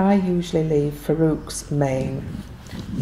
I usually leave Farouk's mane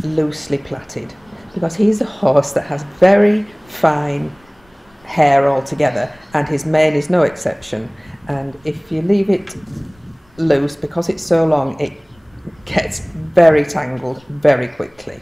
loosely plaited because he's a horse that has very fine hair altogether and his mane is no exception and if you leave it loose because it's so long it gets very tangled very quickly.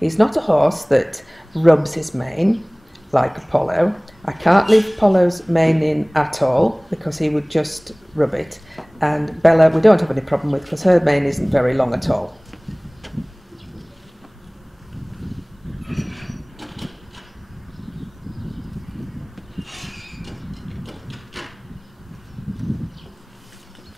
He's not a horse that rubs his mane like Apollo. I can't leave Apollo's mane in at all because he would just rub it. And Bella, we don't have any problem with because her mane isn't very long at all.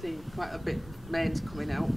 See quite a bit of mane's coming out.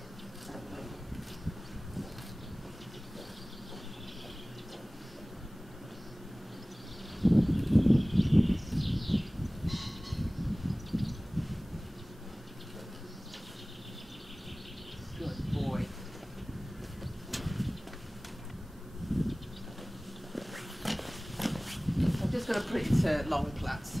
Just going to put it to long plaits.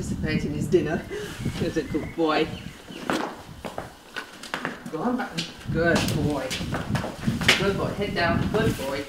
He's anticipating his dinner. He's a good boy. Go on back. Good boy. Good boy. Head down. Good boy.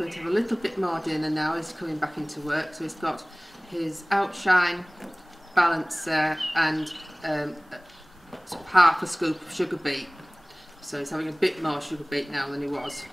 Going to have a little bit more dinner now. He's coming back into work. So he's got his outshine balancer and um, half a scoop of sugar beet. So he's having a bit more sugar beet now than he was.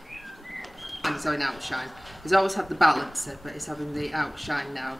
And he's having outshine. He's always had the balancer, but he's having the outshine now.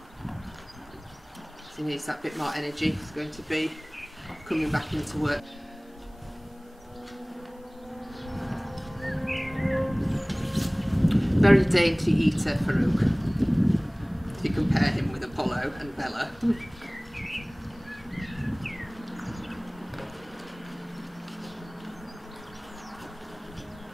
So he needs that bit more energy. He's going to be coming back into work. Very dainty eater, Farouk. If you compare him with Apollo and Bella.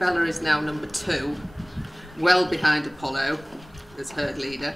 Bella is now number two, well behind Apollo as herd leader,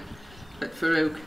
but Farouk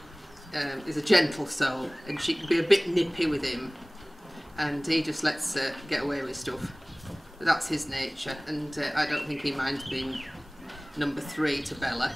um, is a gentle soul and she can be a bit nippy with him and he just lets her get away with stuff. that's his nature, and uh, I don't think he minds being number three to Bella.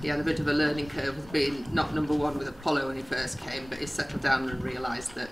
He had a bit of a learning curve with being not number one with Apollo when he first came, but he settled down and realised that,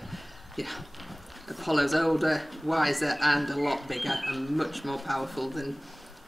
yeah, Apollo's older, wiser, and a lot bigger and much more powerful than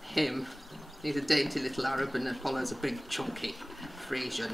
him. He's a dainty little Arab, and Apollo's a big, chunky Friesian.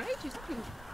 Have you? Good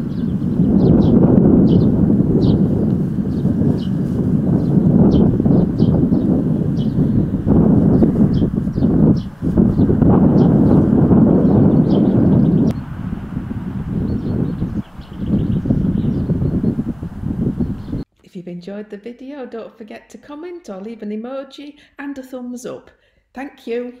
enjoyed the video, don't forget to comment or leave an emoji and a thumbs up. Thank you.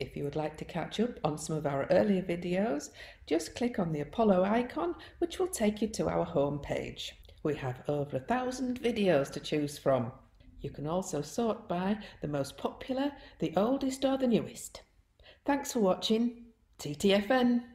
If you would like to catch up on some of our earlier videos, just click on the Apollo icon, which will take you to our home page. We have over a thousand videos to choose from. You can also sort by the most popular, the oldest or the newest. Thanks for watching. TTFN.